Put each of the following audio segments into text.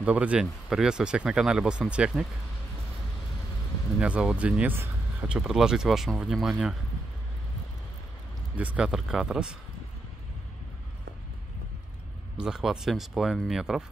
Добрый день. Приветствую всех на канале Boston Техник. Меня зовут Денис. Хочу предложить вашему вниманию дискатор Катрос. Захват 7,5 метров.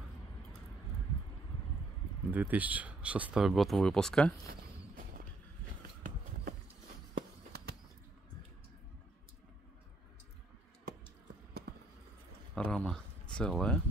2006 год выпуска. Рама целая.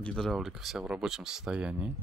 Гидравлика вся в рабочем состоянии.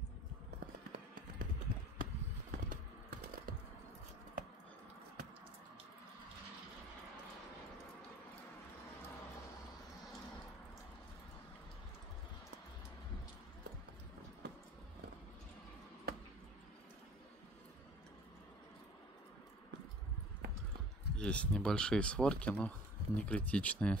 Есть небольшие сварки, но не критичные.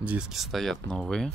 Диски стоят новые.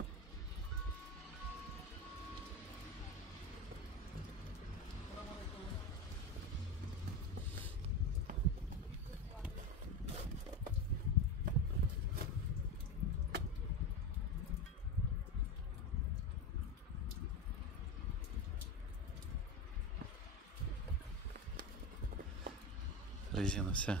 Резина вся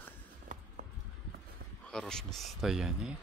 в хорошем состоянии.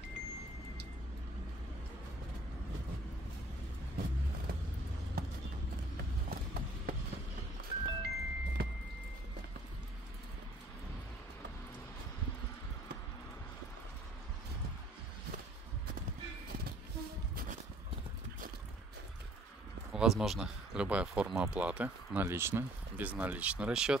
Возможно, любая форма оплаты, наличный, безналичный расчет.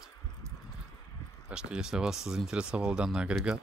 Так что, если вас заинтересовал данный агрегат,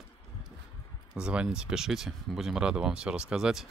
звоните, пишите. Будем рады вам все рассказать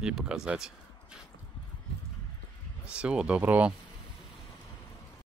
и показать. Всего доброго.